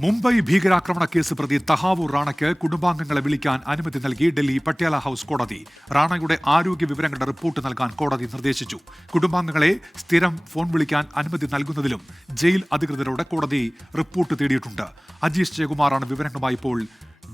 മുംബൈ ഭീകരാക്രമണ കേസ് പ്രതി തഹാവൂർ റാണയ്ക്ക് കുടുംബാംഗങ്ങളെ വിളിക്കാൻ അനുമതി നൽകി ഡൽഹി പട്യാല ഹൌസ് കോടതി. റാണയുടെ ആരോഗ്യ വിവരങ്ങളുടെ റിപ്പോർട്ട് നൽകാൻ കോടതി നിർദ്ദേശിച്ചു. കുടുംബാംഗങ്ങളെ സ്ഥിരം ഫോൺ വിളിക്കാൻ അനുമതി നൽകുന്നതിലും ജയിൽ അധികൃതരോട് കോടതി റിപ്പോർട്ട് തേടിയിട്ടുണ്ട്. അജീഷ് ജയകുമാറാണ് വിവരങ്ങളുമായി ഇപ്പോൾ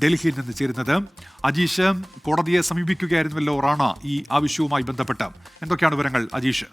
ഡൽഹിയിൽ നിന്ന് ചേരുന്നത്. അജീഷ് കോടതിയെ സമീപിക്കുകയായിരുന്നല്ലോ റാണ ഈ ആവശ്യവുമായി ബന്ധപ്പെട്ട്. എന്തൊക്കെയാണ് വിവരങ്ങൾ അജീഷ്?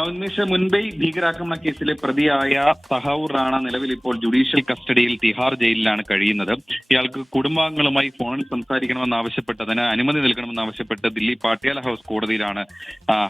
ഉന്മേഷ മുൻപേ ഭീകരാക്രമണ കേസിലെ പ്രതിയായ തഹാവൂർ റാണ നിലവിൽ ഇപ്പോൾ ജുഡീഷ്യൽ കസ്റ്റഡിയിൽ തിഹാർ ജയിലിലാണ് കഴിയുന്നത്. ഇയാൾക്ക് കുടുംബാംഗങ്ങളുമായി ഫോണിൽ സംസാരിക്കണമെന്ന് ആവശ്യപ്പെട്ടതിന് അനുമതി നൽകണമെന്ന് ആവശ്യപ്പെട്ട് ദില്ലി പാട്യാല ഹൗസ് കോടതിയിലാണ്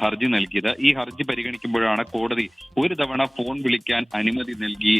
ഹർജി നൽകിയത്. ഈ ഹർജി പരിഗണിക്കുമ്പോഴാണ് കോടതി ഒരു തവണ ഫോൺ വിളിക്കാൻ അനുമതി നൽകി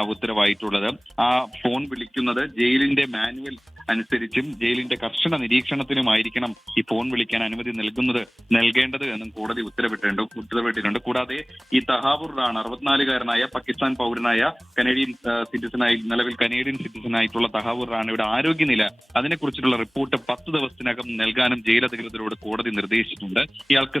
ഉത്തരവായിട്ടുള്ളത്. ആ ഫോൺ വിളിക്കുന്നത് ജയിലിന്റെ മാനുവൽ അനുസരിച്ചും ജയിലിന്റെ കർശന നിരീക്ഷണത്തിനുമായിരിക്കണം ഈ ഫോൺ വിളിക്കാൻ അനുമതി നൽകുന്നത് നൽകേണ്ടത് എന്നും കോടതി ഉത്തരവിട്ടുണ്ട് ഉത്തരവിട്ടിട്ടുണ്ട്. കൂടാതെ ഈ തഹാവൂർ റാണ അറുപത്തിനാലുകാരനായ പാകിസ്ഥാൻ പൗരനായ കനേഡിയൻ സിറ്റിസനായി നിലവിൽ കനേഡിയൻ സിറ്റിസണായിട്ടുള്ള തഹാവൂർ റാണയുടെ ആരോഗ്യനില അതിനെക്കുറിച്ചിട്ടുള്ള റിപ്പോർട്ട് പത്ത് ദിവസത്തിനകം നൽകാനും ജയിൽ അധികൃതരോട് കോടതി നിർദ്ദേശിച്ചിട്ടുണ്ട്. ഇയാൾക്ക്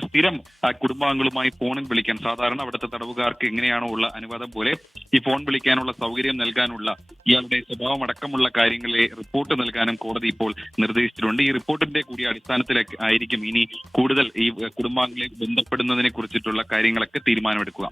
സ്ഥിരം കുടുംബാംഗങ്ങളുമായി ഫോണിൽ വിളിക്കാൻ സാധാരണ അവിടുത്തെ തടവുകാർക്ക് എങ്ങനെയാണോ ഉള്ള അനുവാദം പോലെ ഈ ഫോൺ വിളിക്കാനുള്ള സൗകര്യം നൽകാനുള്ള ഇയാളുടെ സ്വഭാവം അടക്കമുള്ള കാര്യങ്ങളെ റിപ്പോർട്ട് നൽകാനും കോടതി ഇപ്പോൾ നിർദ്ദേശിച്ചിട്ടുണ്ട്. ഈ റിപ്പോർട്ടിന്റെ കൂടി അടിസ്ഥാനത്തിലൊക്കെ ആയിരിക്കും ഇനി കൂടുതൽ ഈ കുടുംബാംഗങ്ങളെ ബന്ധപ്പെടുന്നതിനെ കുറിച്ചിട്ടുള്ള കാര്യങ്ങളൊക്കെ തീരുമാനമെടുക്കുക.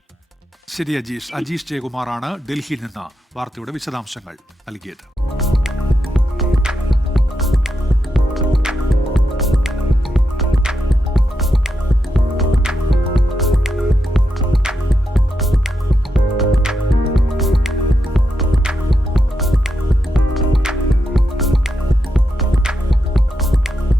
ശരി അജീഷ്. അജീഷ് ജയകുമാറാണ് ഡൽഹിയിൽ നിന്ന് വാർത്തയുടെ വിശദാംശങ്ങൾ നൽകിയത്.